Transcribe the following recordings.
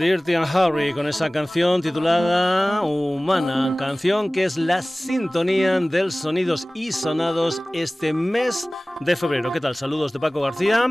Dirty and Harry con esa canción titulada Humana, canción que es la sintonía del sonidos y sonados este mes de febrero. ¿Qué tal? Saludos de Paco García.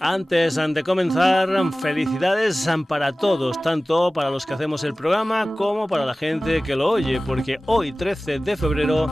Antes de comenzar, felicidades para todos, tanto para los que hacemos el programa como para la gente que lo oye, porque hoy 13 de febrero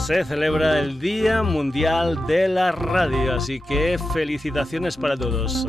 se celebra el Día Mundial de la Radio, así que felicitaciones para todos.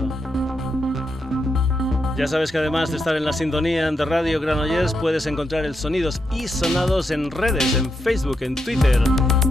Ya sabes que además de estar en la sintonía de Radio Granollers, puedes encontrar el sonidos y sonados en redes, en Facebook, en Twitter,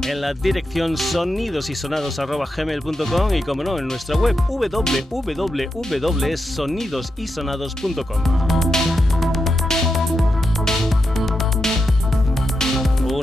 en la dirección sonidosysonados.gmail.com y como no, en nuestra web www.sonidosysonados.com.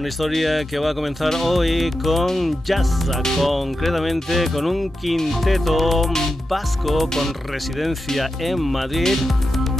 Una historia que va a comenzar hoy con jazz, concretamente con un quinteto vasco con residencia en Madrid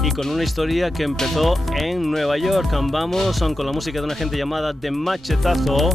y con una historia que empezó en Nueva York. Vamos con la música de una gente llamada The Machetazo,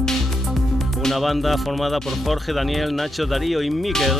una banda formada por Jorge, Daniel, Nacho, Darío y Miguel.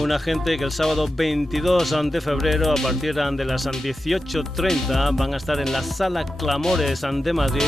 Una gente que el sábado 22 de febrero a partir de las 18.30 van a estar en la Sala Clamores de Madrid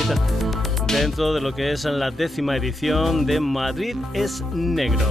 dentro de lo que es la décima edición de Madrid es Negro.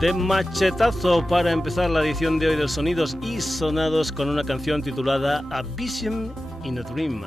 De machetazo para empezar la edición de hoy de Sonidos y Sonados con una canción titulada A Vision in a Dream.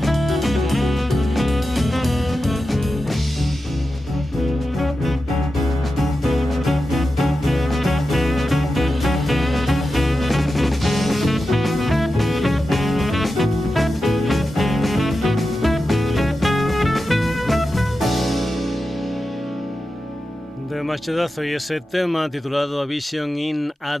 Machedazo y ese tema titulado A Vision in a.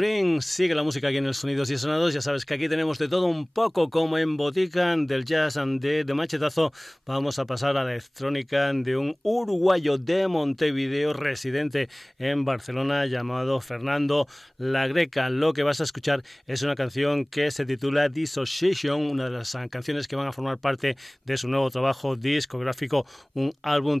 Sigue la música aquí en el Sonidos y Sonados. Ya sabes que aquí tenemos de todo un poco como en botica del jazz de, de machetazo. Vamos a pasar a la electrónica de un uruguayo de Montevideo residente en Barcelona llamado Fernando La Greca. Lo que vas a escuchar es una canción que se titula Dissociation, una de las canciones que van a formar parte de su nuevo trabajo discográfico, un álbum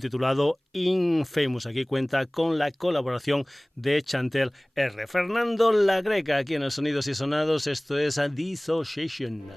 titulado Infamous. Aquí cuenta con la colaboración de Chantel R. Fernando La Greca, aquí en los Sonidos y Sonados, esto es a Dissociation.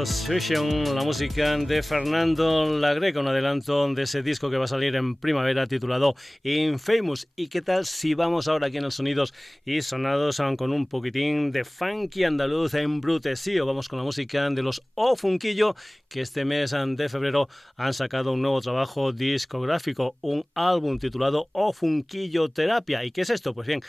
Association, la música de Fernando Lagreca, un adelanto de ese disco que va a salir en primavera titulado Infamous. ¿Y qué tal si vamos ahora aquí en el Sonidos y Sonados con un poquitín de funky andaluz en brutesío? Vamos con la música de los O Funquillo, que este mes de febrero han sacado un nuevo trabajo discográfico, un álbum titulado O Funquillo Terapia. ¿Y qué es esto? Pues bien,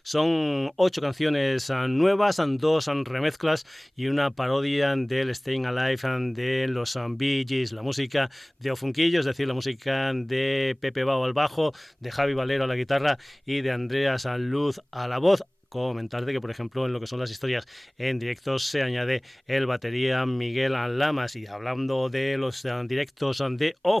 son ocho canciones nuevas, dos remezclas y una parodia del Staying Alive de los Bee la música de Ofunquillo, es decir, la música de Pepe Bao al bajo, de Javi Valero a la guitarra y de Andreas Luz a la voz comentarte que, por ejemplo, en lo que son las historias en directos se añade el batería Miguel Lamas. Y hablando de los eh, directos de O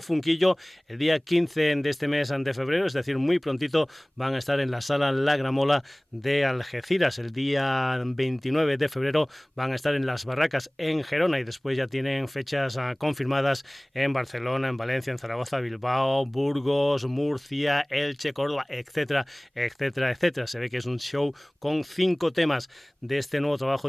Funquillo, el día 15 de este mes de febrero, es decir, muy prontito, van a estar en la sala La Gramola de Algeciras. El día 29 de febrero van a estar en las Barracas en Gerona y después ya tienen fechas ah, confirmadas en Barcelona, en Valencia, en Zaragoza, Bilbao, Burgos, Murcia, Elche, Córdoba, etcétera, etcétera, etcétera. Se ve que es un show con cinco temas de este nuevo trabajo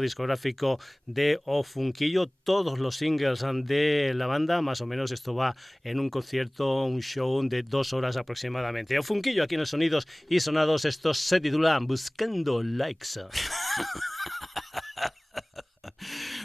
discográfico de Ofunquillo, todos los singles de la banda, más o menos esto va en un concierto, un show de dos horas aproximadamente. Ofunquillo aquí en los Sonidos y Sonados, estos se titulan Buscando Likes.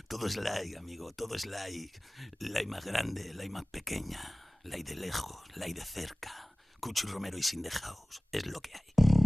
todo es like, amigo, todo es like. Like más grande, like más pequeña, like de lejos, like de cerca. Cuchi Romero y Sin House, es lo que hay.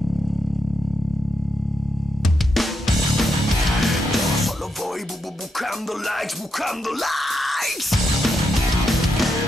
Solo voy buscando likes, buscando likes.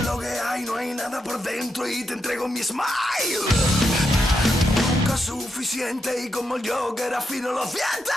Lo que hay, no hay nada por dentro y te entrego mi smile. Nunca suficiente y como yo que era fino lo sientes.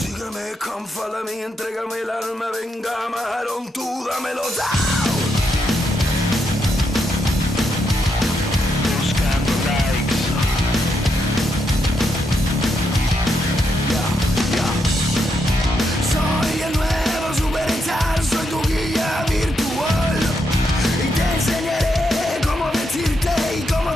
Sígueme, follow me, entrégame el alma, venga, Maron, tú dámelo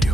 down.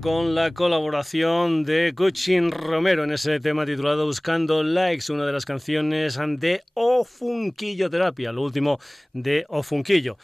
Con la colaboración de Cuchin Romero en ese tema titulado Buscando Likes, una de las canciones de O Funquillo Terapia, lo último de O Funquillo.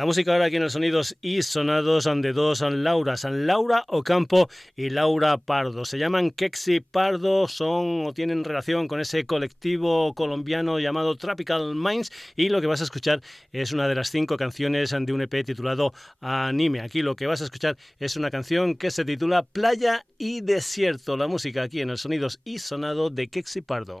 La música ahora aquí en los sonidos y sonados de dos Laura, San Laura Ocampo y Laura Pardo. Se llaman Kexi Pardo, son o tienen relación con ese colectivo colombiano llamado Tropical Minds y lo que vas a escuchar es una de las cinco canciones de un EP titulado Anime. Aquí lo que vas a escuchar es una canción que se titula Playa y Desierto. La música aquí en los sonidos y sonado de Kexi Pardo.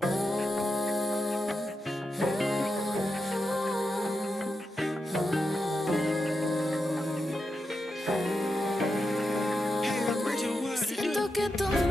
ton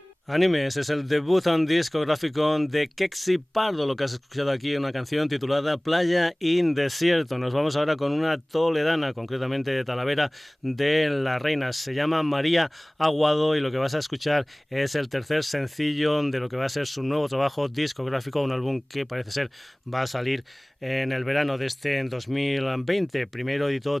Animes es el debut en discográfico de Kexi Pardo, lo que has escuchado aquí en una canción titulada Playa in Desierto. Nos vamos ahora con una toledana, concretamente de Talavera de la Reina. Se llama María Aguado y lo que vas a escuchar es el tercer sencillo de lo que va a ser su nuevo trabajo discográfico, un álbum que parece ser va a salir en el verano de este 2020. Primero editó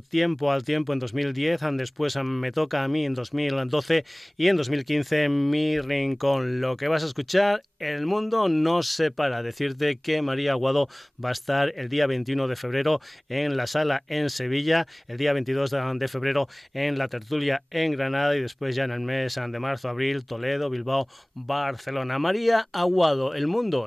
Tiempo al Tiempo en 2010, después Me Toca a mí en 2012 y en 2015 Mi Rincón. Lo que vas a escuchar, El Mundo no se para. Decirte que María Aguado va a estar el día 21 de febrero en la sala en Sevilla, el día 22 de febrero en la tertulia en Granada y después ya en el mes de marzo, abril, Toledo, Bilbao, Barcelona. María Aguado, El Mundo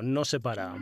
no se para.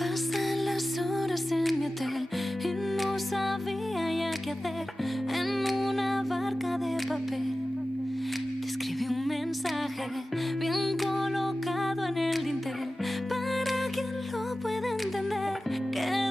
Pasan las horas en mi hotel y no sabía ya qué hacer en una barca de papel. Te escribí un mensaje bien colocado en el dintel para quien lo pueda entender. Quedó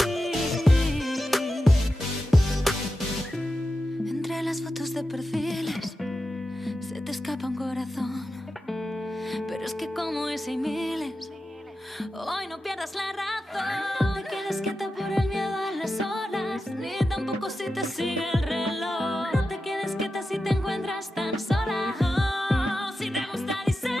no pierdas la razón. No te quedes quieta por el miedo a las olas. ni tampoco si te sigue el reloj. No te quedes quieta si te encuentras tan sola. Oh, si te gusta, díselo.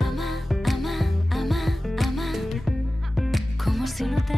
Ama, ama, ama, ama, como si no te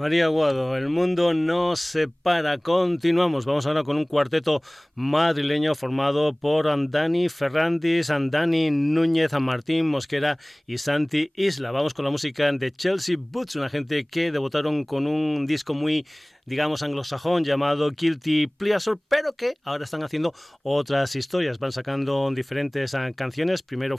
María Guado, el mundo no se para. Continuamos. Vamos ahora con un cuarteto madrileño formado por Andani Ferrandis, Andani Núñez, Martín Mosquera y Santi Isla. Vamos con la música de Chelsea Boots, una gente que debutaron con un disco muy digamos, anglosajón llamado Guilty Pleasure, pero que ahora están haciendo otras historias. Van sacando diferentes ah, canciones. Primero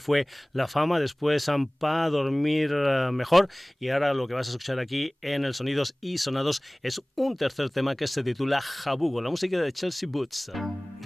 fue La Fama, después Para Dormir ah, Mejor y ahora lo que vas a escuchar aquí en el Sonidos y Sonados es un tercer tema que se titula Jabugo, la música de Chelsea Boots.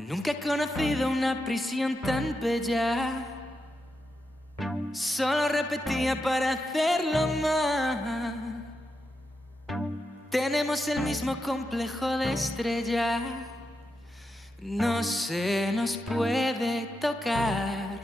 Nunca he conocido una prisión tan bella. Solo repetía para hacerlo más. Tenemos el mismo complejo de estrella. No se nos puede tocar.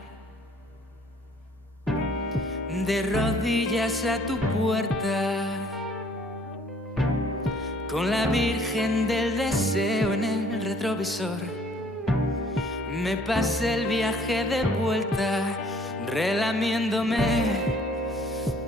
De rodillas a tu puerta. Con la Virgen del Deseo en el retrovisor. Me pasé el viaje de vuelta relamiéndome.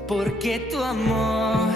Porque tu amor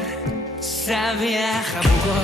Sabe a jabugo,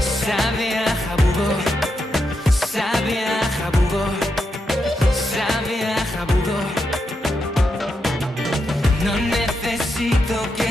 sabe a jabugo, sabe a jabugo, sabe a jabugo. No necesito que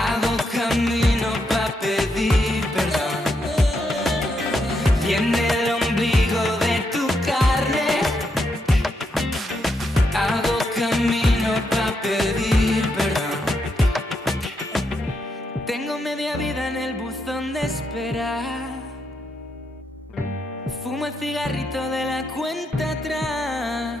el cigarrito de la cuenta atrás.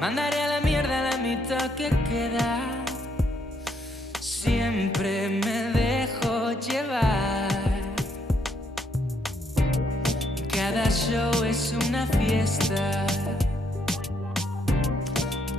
Mandaré a la mierda la mitad que queda. Siempre me dejo llevar. Cada show es una fiesta.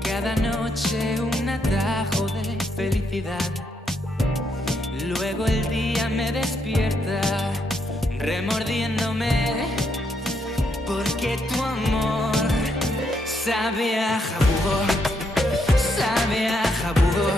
Cada noche un atajo de felicidad. Luego el día me despierta remordiéndome porque tu amor sabe a jabugo, sabe a jabugo,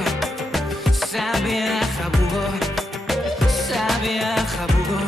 sabe a jabugo, sabe a jabugo.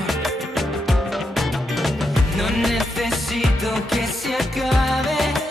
No necesito que se acabe.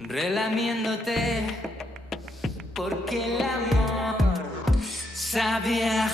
Relamiéndote, porque el amor sabe a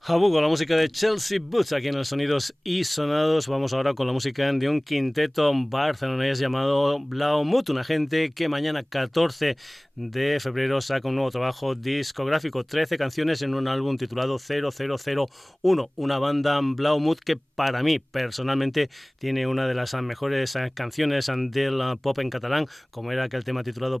con la música de Chelsea Boots aquí en los Sonidos y Sonados. Vamos ahora con la música de un quinteto barcelonés llamado Blaumut, una gente que mañana 14 de febrero saca un nuevo trabajo discográfico, 13 canciones en un álbum titulado 0001, una banda Blaumut que para mí personalmente tiene una de las mejores canciones del pop en catalán, como era aquel tema titulado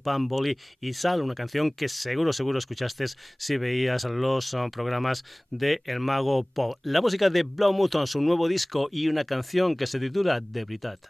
Pan, Boli y Sal, una canción que seguro, seguro escuchaste si veías los programas de El mago pop. La música de Blaumouthen, su nuevo disco y una canción que se titula The Britat.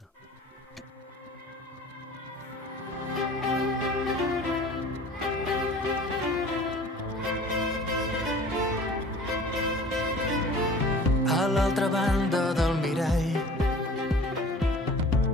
A l'altra banda del mirall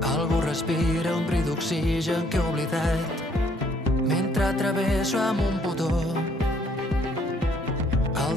Algú respira un bri d'oxigen que he oblidat Mentre travesso amb un botó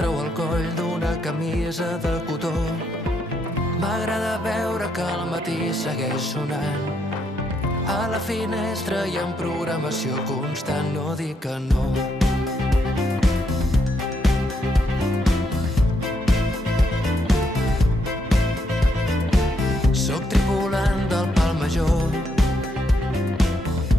Treu el coll d'una camisa de cotó. M'agrada veure que al matí segueix sonant. A la finestra hi ha programació constant, no dic que no.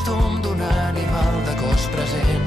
Costum d'un animal de cos present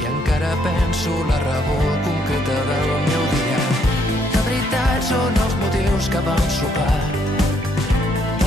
i encara penso la raó concreta del meu dia. De veritat són els motius que vam sopar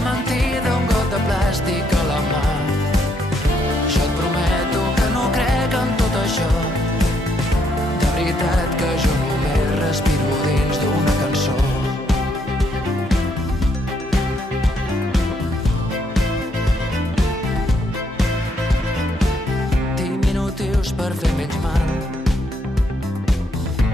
mentida, un got de plàstic a la mà. Jo et prometo que no crec en tot això. De veritat que jo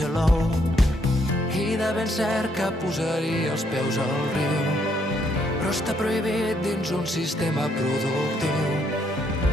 potser l'ou i de ben cert que posaria els peus al riu. Però està prohibit dins un sistema productiu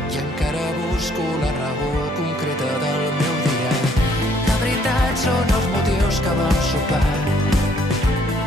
i encara busco la raó concreta del meu dia. La veritat són els motius que vam sopar.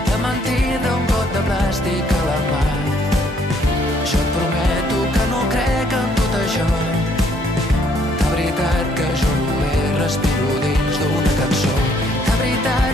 La mentida, un got de plàstic a la mà. Jo et prometo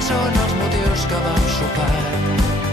són els motius que vam sopar.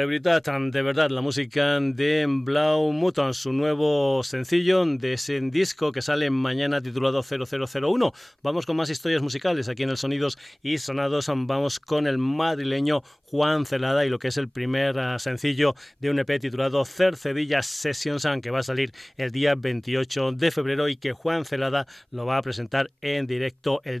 De verdad, la música de Blau Muton, su nuevo sencillo de ese disco que sale mañana titulado 0001. Vamos con más historias musicales aquí en el Sonidos y Sonados. Vamos con el madrileño Juan Celada y lo que es el primer ah, sencillo de un EP titulado Cercedilla Sessions, que va a salir el día 28 de febrero y que Juan Celada lo va a presentar en directo el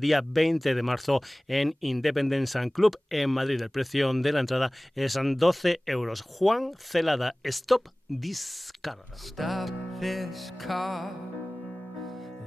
día 20 de marzo en Independence Club en Madrid. El precio de la entrada es 12 euros. Juan Celada, Stop This Car. Stop this car.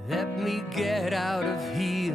Let me get out of here.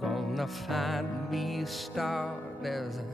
Gonna find me a star. There's a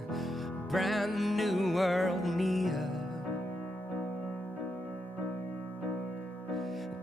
brand new world near.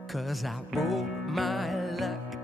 Cause I wrote my luck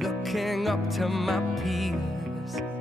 looking up to my peers.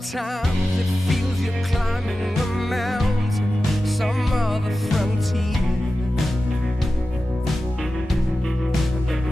Sometimes it feels you're climbing a mountain, some other frontier.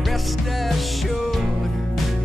Rest assured,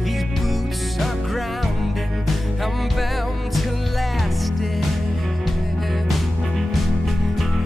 these boots are grounding. I'm bound to last it.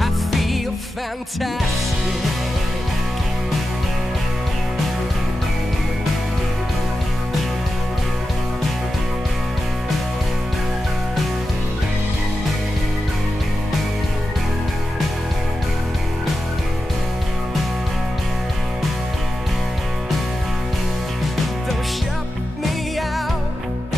I feel fantastic.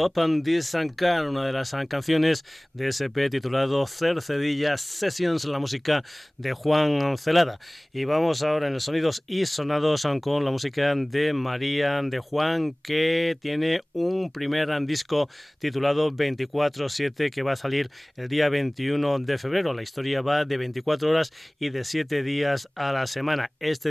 Stop and Car, una de las canciones de SP titulado Cercedilla Sessions, la música de Juan Celada. Y vamos ahora en los sonidos y sonados con la música de María de Juan, que tiene un primer disco titulado 24-7 que va a salir el día 21 de febrero. La historia va de 24 horas y de 7 días a la semana. Este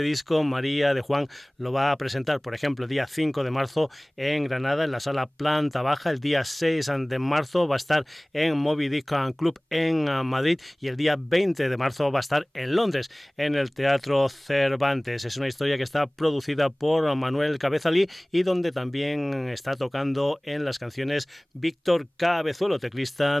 disco María de Juan lo va a presentar, por ejemplo, el día 5 de marzo en Granada, en la sala Planta Baja. El día 6 de marzo va a estar en Moby Dick Club en ah, Madrid y el día 20 de marzo va a estar en Londres, en el Teatro Cervantes. Es una historia que está producida por Manuel Cabezalí y donde también está tocando en las canciones Víctor Cabezuelo, teclista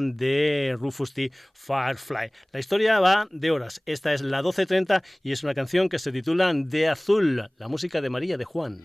de Rufus T. Firefly. La historia va de horas. Esta es la 12.30 y es una canción que se titula De Azul, la música de María de Juan.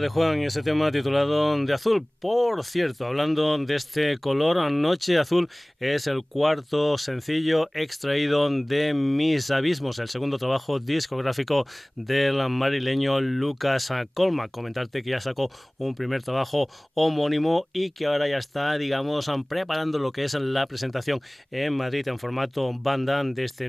De Juan y ese tema titulado De Azul. Por cierto, hablando de este color, Noche Azul es el cuarto sencillo extraído de Mis Abismos, el segundo trabajo discográfico del marileño Lucas Colma. Comentarte que ya sacó un primer trabajo homónimo y que ahora ya está, digamos, preparando lo que es la presentación en Madrid en formato banda de este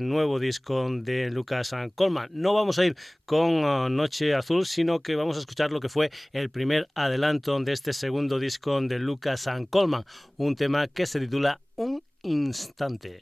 nuevo disco de Lucas Colma. No vamos a ir con ah, Noche Azul, sino que vamos a escuchar lo que fue el primer adelanto de este segundo disco de Lucas and Coleman, un tema que se titula Un instante.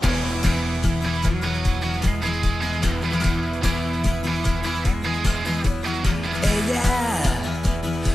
Ella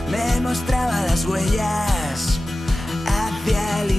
me mostraba las huellas hacia el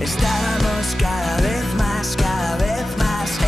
Estábamos cada vez más, cada vez más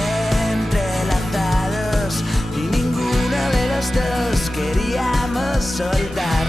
entrelazados y ninguno de los dos queríamos soltarnos.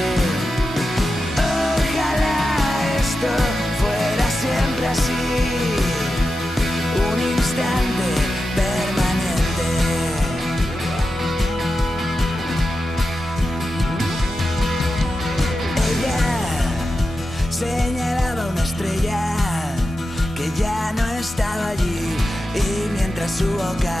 Su boca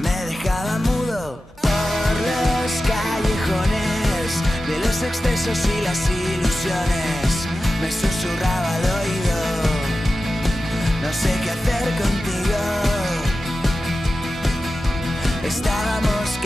me dejaba mudo por los callejones de los excesos y las ilusiones. Me susurraba al oído, no sé qué hacer contigo. Estábamos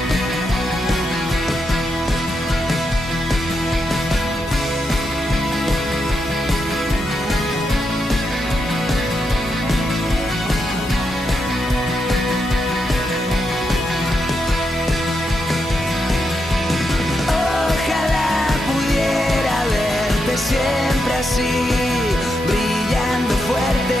Brillando fuerte.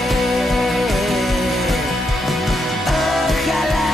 Ojalá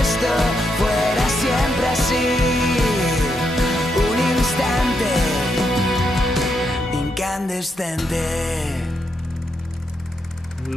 esto fuera siempre así Un instante Incandescente.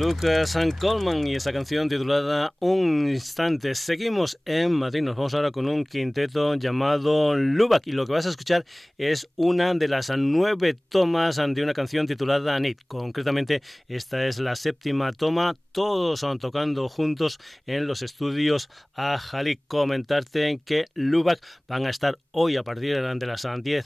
Lucas and Coleman y esa canción titulada Un instante. Seguimos en Madrid. Nos vamos ahora con un quinteto llamado Lubac y lo que vas a escuchar es una de las nueve tomas de una canción titulada Nit. Concretamente, esta es la séptima toma. Todos tocando juntos en los estudios a Jalik. Comentarte que Lubac van a estar hoy a partir de las 10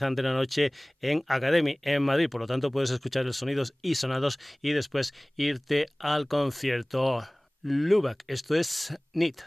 de la noche en Academy en Madrid. Por lo tanto, puedes escuchar los sonidos y sonados y después irte al concierto Lubac. Esto es NIT.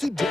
to do.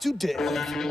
to death.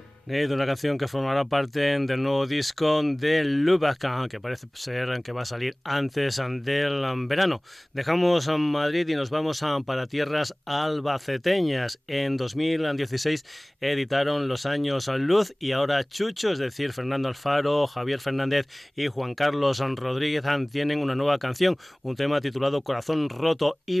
De una canción que formará parte del nuevo disco de Lubaka, que parece ser que va a salir antes del verano. Dejamos Madrid y nos vamos para tierras albaceteñas. En 2016 editaron Los Años Luz y ahora Chucho, es decir, Fernando Alfaro, Javier Fernández y Juan Carlos Rodríguez tienen una nueva canción, un tema titulado Corazón Roto y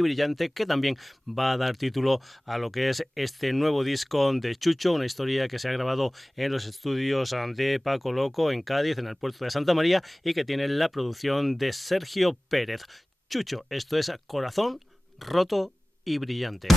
Brillante, que también va a dar título a lo que es este nuevo disco de Chucho, una historia que se ha grabado en los estudios de Paco Loco en Cádiz, en el puerto de Santa María, y que tiene la producción de Sergio Pérez. Chucho, esto es Corazón Roto y Brillante.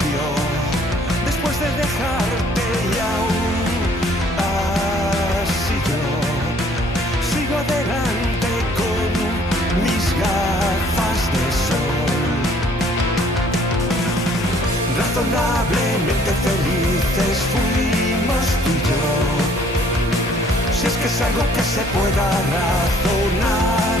Algo que se pueda razonar.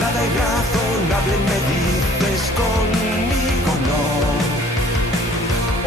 Nada irrazonable me dices conmigo no.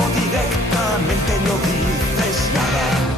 O directamente no dices nada.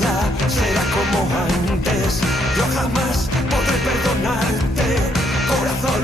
ya será como antes. Yo jamás podré perdonarte, corazón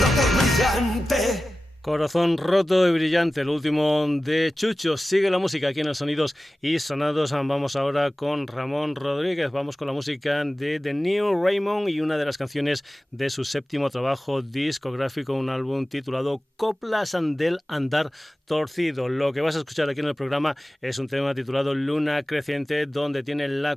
roto brillante. Corazón roto y brillante, el último de Chucho. Sigue la música aquí en los sonidos y sonados. Vamos ahora con Ramón Rodríguez. Vamos con la música de The New Raymond y una de las canciones de su séptimo trabajo discográfico, un álbum titulado Coplas del Andar Torcido. Lo que vas a escuchar aquí en el programa es un tema titulado Luna Creciente, donde tiene la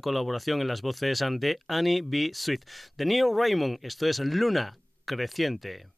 colaboración en las voces de Annie B. Sweet. The New Raymond, esto es Luna Creciente.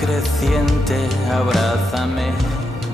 Creciente, abrázame,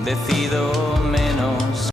decido menos.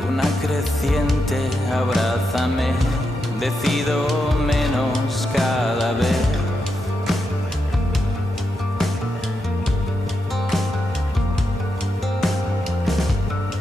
Luna creciente, abrázame, decido menos cada vez.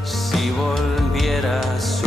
Si volviera a suceder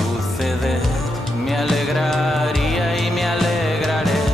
alegraría y me alegraré.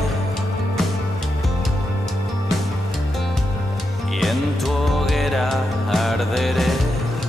Y en tu hoguera arderé,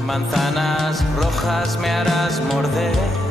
manzanas rojas me harás morder.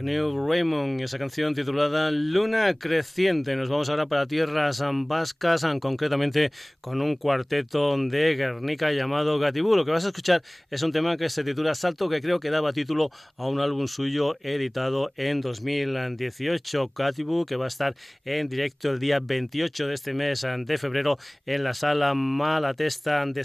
Esa canción titulada Luna Creciente. Nos vamos ahora para tierras vascas, concretamente con un cuarteto de Guernica llamado Gatibú. Lo que vas a escuchar es un tema que se titula Salto, que creo que daba título a un álbum suyo editado en 2018. Gatibú, que va a estar en directo el día 28 de este mes de febrero en la sala Malatesta de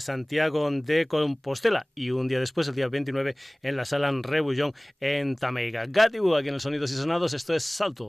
Santiago de Compostela y un día después, el día 29, en la sala Rebullón en Tameiga. Gatibú, en el Sonidos y Sonados, esto es Salto.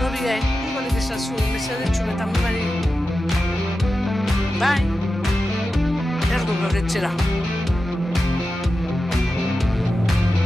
Nobide, ingo legezazu, mesede txuleta mugari. Bai, erdu gaur etxera.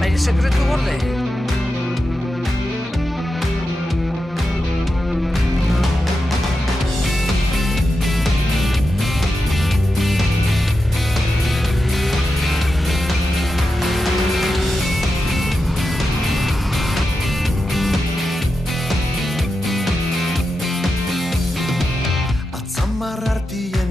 Bai, sekretu gorde.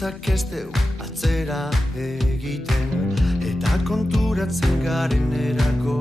Bizitzak ez deu atzera egiten eta konturatzen garen erako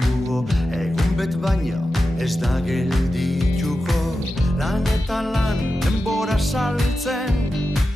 dugu. Egun bet baino ez da geldituko lan eta lan denbora saltzen.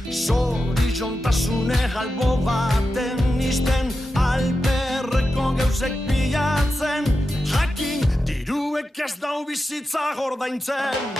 Zori jontasune galbo baten izten alperreko geuzek bilatzen. Jakin diruek ez dau bizitza gordaintzen.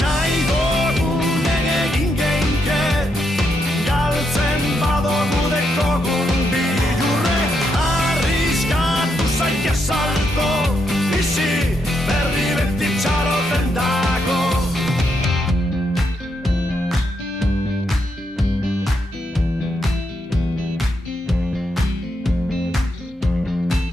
Nahi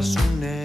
corazones.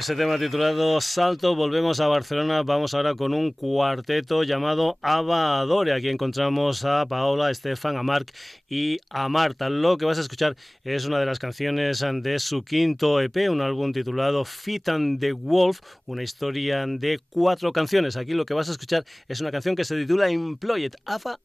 Ese tema titulado Salto. Volvemos a Barcelona. Vamos ahora con un cuarteto llamado Ava Adore. Aquí encontramos a Paola, a Estefan, a Marc y a Marta. Lo que vas a escuchar es una de las canciones de su quinto EP, un álbum titulado Fit and the Wolf, una historia de cuatro canciones. Aquí lo que vas a escuchar es una canción que se titula Employed, Ava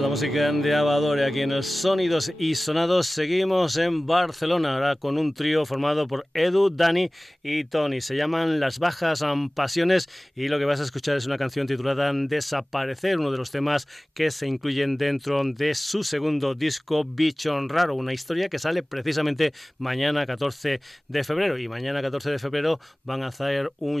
La música de Avadore aquí en Sonidos y Sonados. Seguimos en Barcelona ahora con un trío formado por Edu, Dani y Tony. Se llaman Las Bajas Pasiones y lo que vas a escuchar es una canción titulada Desaparecer, uno de los temas que se incluyen dentro de su segundo disco Bichon Raro, una historia que sale precisamente mañana 14 de febrero. Y mañana 14 de febrero van a hacer un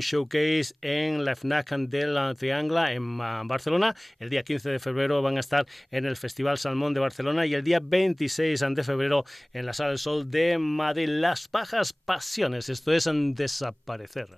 showcase en la FNAC de la Triangla en Barcelona. El día 15 de febrero van a estar en el Festival Salmón de Barcelona y el día 26 de febrero en la Sala del Sol de Madrid. Las Bajas Pasiones, esto es en Desaparecer.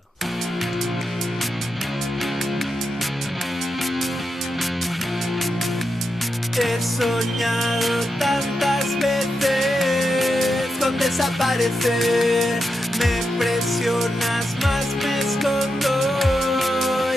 He soñado tantas veces con desaparecer. Me presionas más, me escondo.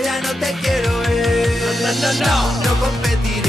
Ya no te quiero ver. No, no, no, no. No competiré,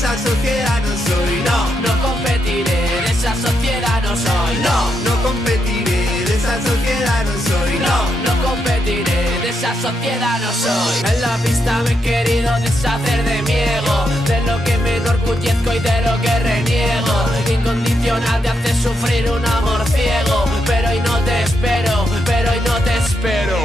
esa sociedad no soy. No, no competiré, de esa sociedad no no soy, no, no competiré, de esa sociedad no soy, no, no competiré, de esa sociedad no soy. En la pista me he querido deshacer de mi ego, de lo que me enorgullezco y de lo que reniego. Incondicional te hace sufrir un amor ciego, pero hoy no te espero, pero hoy no te espero.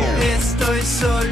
Estoy solo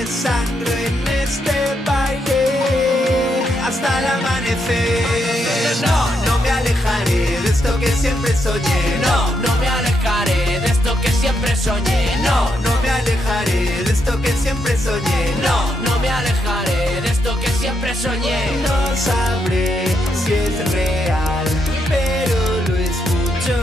me desangro en este baile hasta el amanecer. No, no me alejaré de esto que siempre soñé. No, no me alejaré de esto que siempre soñé. No, no me alejaré de esto que siempre soñé. No, no me alejaré de esto que siempre soñé. No sabré si es real, pero lo escucho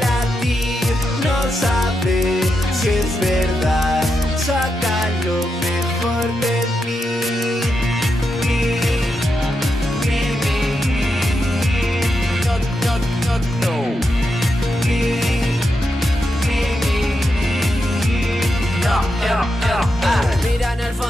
latir. No sabré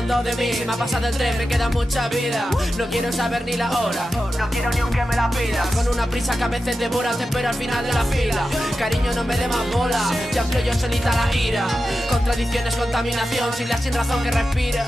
De mí, me ha pasado el tren, me queda mucha vida. No quiero saber ni la hora, no quiero ni aunque me la pidas. Con una prisa que a veces devora, te espero al final de la fila. Cariño, no me dé más bola, ya yo solita la ira. Contradicciones, contaminación, sin la sin razón que respiras.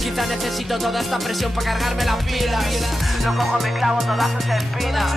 Quizá necesito toda esta presión para cargarme las pilas. Lo cojo, me clavo todas sus espinas.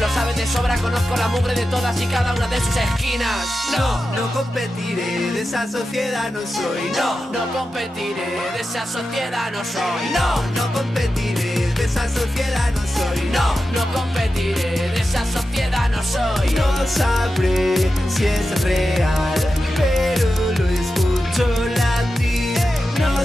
Lo sabes de sobra, conozco la mugre de todas y cada una de sus esquinas. No, no competiré, de esa sociedad no soy. No, no competiré, de esa sociedad no soy. No, no competiré, de esa sociedad no soy. No, no competiré, de esa sociedad no soy. No sabré si es real, pero lo escucho latir. No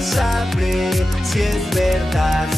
sabré si es verdad.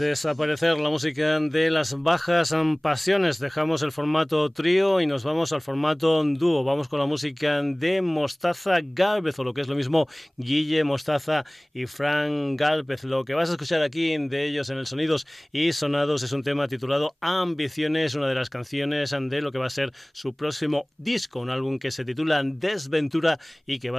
Desaparecer la música de las bajas pasiones. Dejamos el formato trío y nos vamos al formato dúo. Vamos con la música de Mostaza Galvez, o lo que es lo mismo, Guille Mostaza y Frank Galvez. Lo que vas a escuchar aquí de ellos en el Sonidos y Sonados es un tema titulado Ambiciones, una de las canciones de lo que va a ser su próximo disco, un álbum que se titula Desventura y que va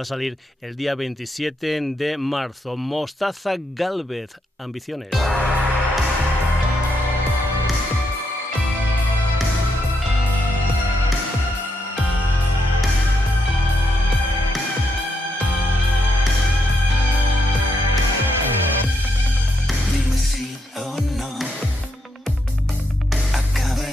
a salir el día 27 de marzo. Mostaza Galvez, Ambiciones.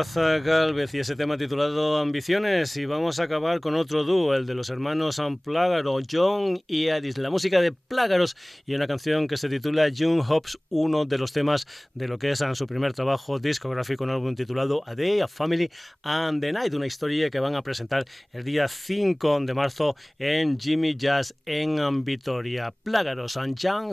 Mostaza Galvez y ese tema titulado Ambiciones. Y vamos a acabar con otro dúo, el de los hermanos Plágaro, John y Addis. La música de Plágaros y una canción que se titula June Hops, uno de los temas de lo que es su primer trabajo discográfico, un álbum titulado A Day, A Family and the Night, una historia que van a presentar el día 5 de marzo en Jimmy Jazz en Vitoria. Plágaros and John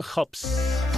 Hops.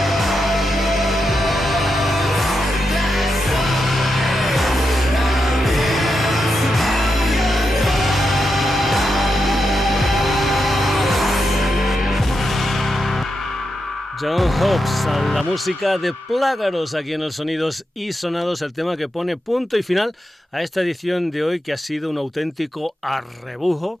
Hobbs, la música de Plágaros aquí en los Sonidos y Sonados, el tema que pone punto y final a esta edición de hoy que ha sido un auténtico arrebujo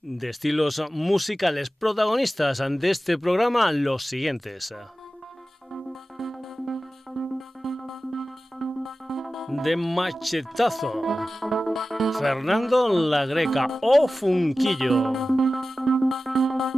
de estilos musicales. Protagonistas de este programa, los siguientes. De machetazo, Fernando La Greca o Funquillo.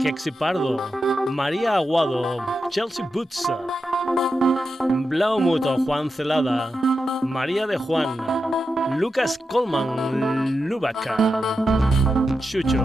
Kexi Pardo, María Aguado, Chelsea Butza, Blaumuto, Juan Celada, María de Juan, Lucas Colman, Lubaca, Chucho,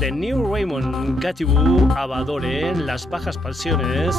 The New Raymond, Gatibu, Abadore, Las Bajas Pasiones,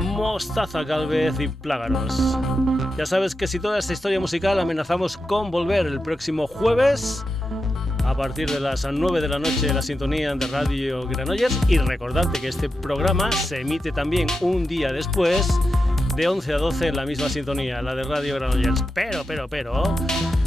Mostaza Galvez y Plágaros. Ya sabes que si toda esta historia musical amenazamos con volver el próximo jueves, a partir de las 9 de la noche la sintonía de Radio Granollers y recordarte que este programa se emite también un día después de 11 a 12 en la misma sintonía, la de Radio Granollers. Pero, pero, pero,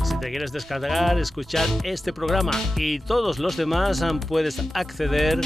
si te quieres descargar, escuchar este programa y todos los demás, puedes acceder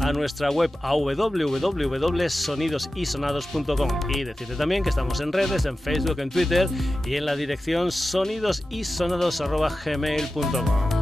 a nuestra web a www.sonidosisonados.com y decirte también que estamos en redes, en Facebook, en Twitter y en la dirección sonidosisonados.gmail.com.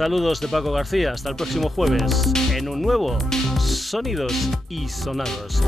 Saludos de Paco García, hasta el próximo jueves en un nuevo Sonidos y Sonados.